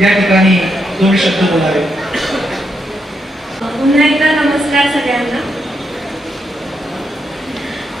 या ठिकाणी दोन शब्द बोलावे. पुन्हा एकदा नमस्कार सगळ्यांना.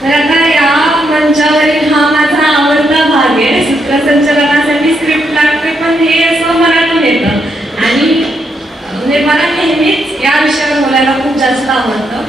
तर आता या मंचावरील हा माझा आवडता भाग आहे. सूत्रसंचलनासाठी स्क्रिप्ट लागते पण हे असं मनातून येतं. आणि म्हणजे मला नेहमीच या विषयावर बोलायला खूप जास्त आवडतं.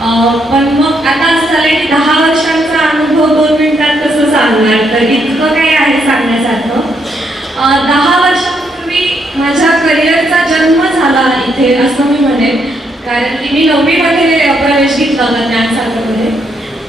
अं, पण मग आता असं झालंय की दहा वर्षांचा अनुभव दोन मिनिटात कसं सांगणार तर इतकं काही आहे सांगण्यासारखं. दहा वर्षांपूर्वी माझ्या करिअरचा जन्म झाला असं मी म्हणेन. कारण की मी नववीमध्ये प्रवेश घेतला होता ज्ञानसागरमध्ये.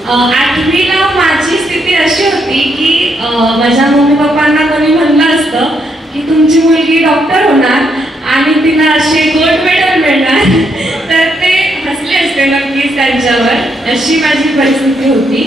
आठवीला माझी स्थिती अशी होती की माझ्या मम्मी पप्पांना कोणी म्हणलं असतं की तुमची मुलगी डॉक्टर होणार आणि तिला असे गोल्ड मेडल मिळणार. तर ते हसले असते नक्कीच त्यांच्यावर. अशी माझी परिस्थिती होती.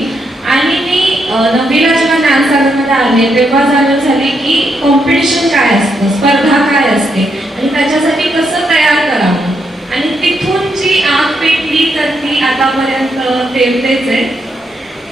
आणि मी नववीला जेव्हा ज्ञानसागरमध्ये आले तेव्हा जाणून झाले की कॉम्पिटिशन काय असतं स्पर्धा काय असते आणि त्याच्यासाठी कसं तयार करावं आणि तिथून जी आग पेटली तर ती आतापर्यंत तेवतेच आहे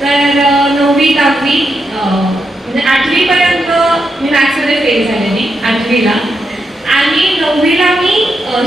तर नववी दहावी म्हणजे आठवीपर्यंत मी मॅथ्समध्ये फेल झालेली आठवीला. आणि नववीला मी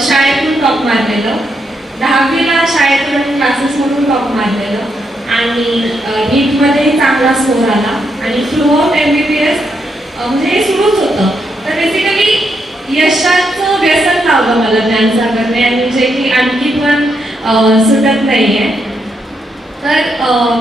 शाळेतून टॉप मारलेलं. दहावीला शाळेतून क्लासेसमधून टॉप मारलेलं. आणि नीटमध्ये चांगला स्कोर आला. आणि throughout M B B S म्हणजे हे सुरूच होतं. तर बेसिकली यशाचं व्यसन लावलं मला ज्ञान सागरने. आणि जे की आणखी पण सुटत नाही आहे तर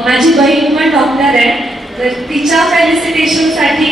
माझी बहीण पण डॉक्टर आहे. तर तिच्या फेलिसिटेशनसाठी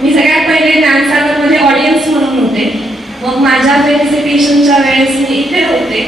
मी सगळ्यात पहिले ज्ञानसागरमध्ये ऑडियन्स म्हणून होते. मग माझ्या फेलिसिटेशनच्या वेळेस मी इथे होते.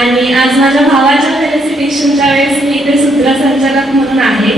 आणि आज माझ्या भावाच्या फेलिसिटेशनच्या वेळेस मी इथे सूत्रसंचालक म्हणून आहे.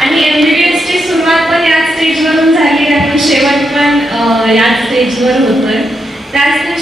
आणि एम बी बी एसची सुरुवात पण याच स्टेजवरून झाली. आणि शेवट पण याच स्टेजवर होतं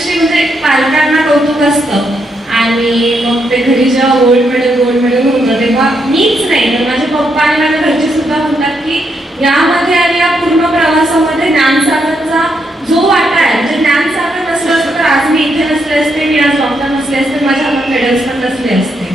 विषयी म्हणजे पालकांना कौतुक असतं. आणि मग ते घरी जेव्हा गोल्ड मेडल गोल्ड मेडल होतं तेव्हा मीच नाही तर माझ्या पप्पा आणि माझ्या घरचे सुद्धा म्हणतात की यामध्ये आणि या पूर्ण प्रवासामध्ये ज्ञानसागरचा जो वाटा आहे म्हणजे ज्ञानसागर नसलं असतं तर आज मी इथे नसले असते मी आज डॉक्टर नसले असते माझ्या हातात मेडल्स पण नसले असते.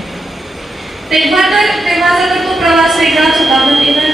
तेव्हा तर तेव्हाचा तर तो प्रवास वेगळाच होता पण इव्हन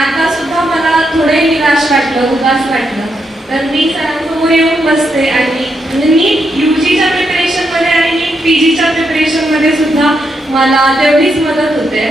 आता सुद्धा मला थोडे निराश वाटलं उदास वाटलं. तर मी सरांसमोर येऊन बसते आणि म्हणजे नीट युजीच्या प्रिपरेशनमध्ये आणि नीट पी जीच्या प्रिपरेशनमध्ये सुद्धा मला तेवढीच मदत होते.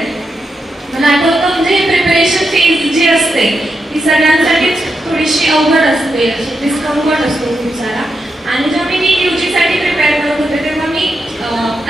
मला आठवतं म्हणजे प्रिपरेशन फेज जी असते ती सगळ्यांसाठीच थोडीशी अवघड असते अशी डिस्कम्फर्ट असतो खूप सारा. आणि जेव्हा मी नीट युजीसाठी प्रिपेअर करत होते तेव्हा मी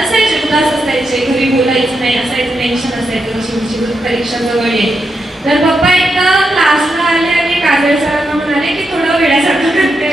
असायचे उदास असायचे घरी बोलायचं नाही असायचं टेन्शन असायचं शिवची तुमची परीक्षा जवळ येईल. तर पप्पा एकदा क्लासला आले आणि काजळ सरांना म्हणाले की थोडं वेड्यासारखं करते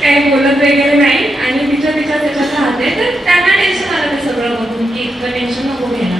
काही बोलत वगैरे नाही. आणि तिच्या तिच्या त्याच्यात राहते तर त्यांना टेन्शन आलं ते सगळं बघून की इतकं टेन्शन नको घ्यायला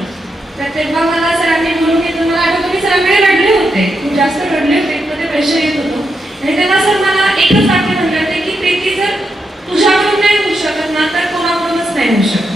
तर तेव्हा मला सरांनी बोलून घेतलं. मला आठवतं मी सगळे रडले होते. खूप जास्त रडले होते. इतकं ते प्रेशर येत होतं. आणि तेव्हा सर मला एकच वाक्य म्हणले होते की प्रीती जर तुझ्याकडून नाही होऊ शकत ना तर कोणाकडूनच नाही होऊ शकत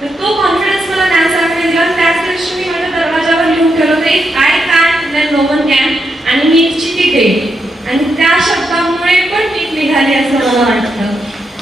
तर तो कॉन्फिडन्स मला ज्ञान सरांनी दिला आणि त्याच दिवशी मी माझ्या दरवाजावर लिहून ठेवलं होतं if I can then no one can आणि नीटची ती डेट आणि त्या शब्दामुळे पण नीट निघाली असं वाटतं.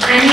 आणि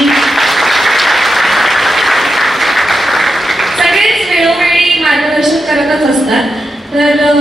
सगळेच वेळोवेळी मार्गदर्शन करतच असतात. तर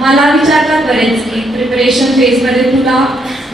मला विचारतात बरेच की प्रिपरेशन फेजमध्ये तुला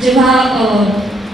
जेव्हा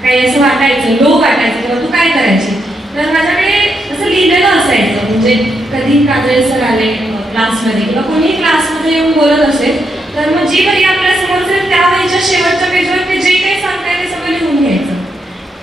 काही असं वाटायचं लो वाटायचं तेव्हा तू काय करायची? तर माझ्याकडे असं लिहिलेलं असायचं. म्हणजे कधी काजळे सर आले क्लासमध्ये किंवा कोणी क्लासमध्ये येऊन बोलत असेल तर मग जी वही आपल्यासमोर त्या वहीच्या शेवटच्या पेजवर ते जे काही सांगताय ते सगळं लिहून घ्यायचं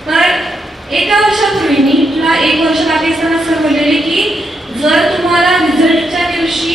तर एका वर्षापूर्वी मी तुला एक वर्ष बाकी असताना सर बोललेले की जर तुम्हाला रिझल्टच्या दिवशी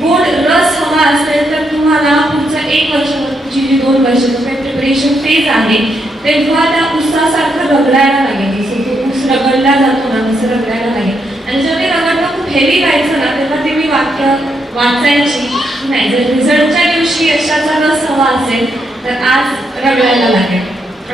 गोड रस हवा असेल तर तुम्हाला पुढचं एक वर्ष जी जी दोन वर्षाचं प्रिपरेशन फेज आहे तेव्हा त्या उसासारखं रगडायला लागेल. जसं तो ऊस रगडला जातो ना तसं रगडायला लागेल. आणि जेव्हा ते रगडणं खूप हेवी व्हायचं ना तेव्हा ते मी वाक्य वाचायची नाही जर रिझल्टच्या दिवशी यशाचा रस हवा असेल तर आज रगडायला लागेल.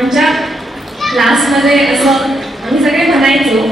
आमच्या क्लासमध्ये असं आम्ही सगळे म्हणायचो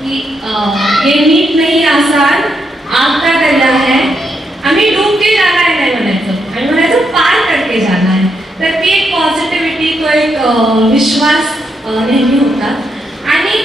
की अं, ये नीट नाही आसान आपका करना है आम्ही डूब के जाना है नाही म्हणायचो आणि म्हणायचो पार करके जाना है तर ती एक पॉझिटिव्हिटी तो एक अं, विश्वास नेहमी होता. आणि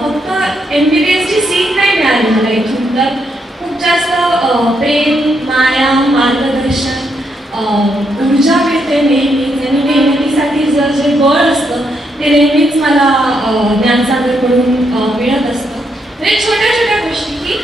फक्त एम बी बी एसची सीट नाही मिळाली मला इथून. तर खूप जास्त प्रेम माया मार्गदर्शन ऊर्जा मिळते नेहमीच आणि मेहनतीसाठी जर जे बळ असतं ते नेहमीच मला ज्ञानसागरकडून अं, मिळत असतं म्हणजे छोट्या छोट्या गोष्टी की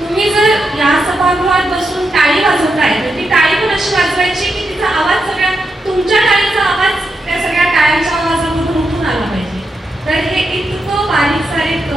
तुम्ही जर या सभागृहात बसून टाळी वाजवताय तर ती टाळी पण अशी वाजवायची की तिचा आवाज सगळ्या तुमच्या टाळीचा आवाज त्या सगळ्या टाळ्यांच्या आवाजामधून उठून आला पाहिजे तर हे इतकं बारीक सारीक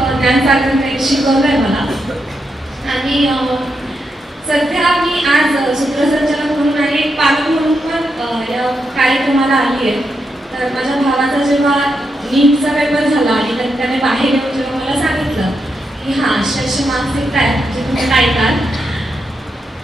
अं, शिकवलं शिकवलंय मला. आणि सध्या मी आज अं, सूत्रसंचालक म्हणून आणि एक पालक म्हणून पण या कार्यक्रमाला आली आहे. तर माझ्या भावाचा जेव्हा नीटचा पेपर झाला आणि तर त्याने बाहेर येऊन जेव्हा मला सांगितलं की हां अशी अशी मानसिकता आहे जे म्हणजे तुम्ही ऐकाल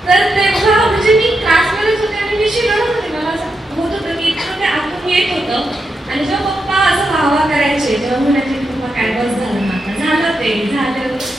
तर तेव्हा म्हणजे मी क्लासमध्येच होते आणि मी शिकवत होते. मला असं होत होतं की इतकं ते आतून येत होतं. आणि जेव्हा पप्पा असं वाहवा करायचे जेव्हा म्हणायचे की पप्पा कॅडवॉस झालं ना आता झालं ते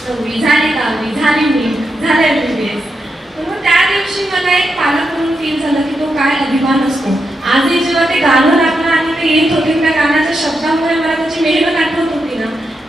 झालं नववी झाली दहावी झाली मी झाले एम बी एस तर मग त्या दिवशी मला एक पालक म्हणून फील झालं की तो काय अभिमान असतो. आजही जेव्हा ते गाणं लागलं आणि ते येत होते त्या गाण्याच्या शब्दामुळे मला त्याची मेहनत आठवत होती ना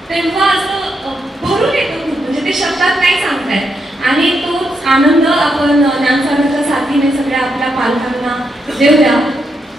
तेव्हा असं भरून येत खूप म्हणजे ते शब्दात नाही सांगतायत. आणि तोच आनंद आपण ज्ञानसागरच्या साथीने सगळ्या आपल्या पालकांना देऊया.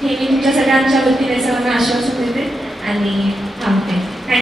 हे मी तुमच्या सगळ्यांच्या वतीने सर्वांना आश्वासन देते आणि थांबते.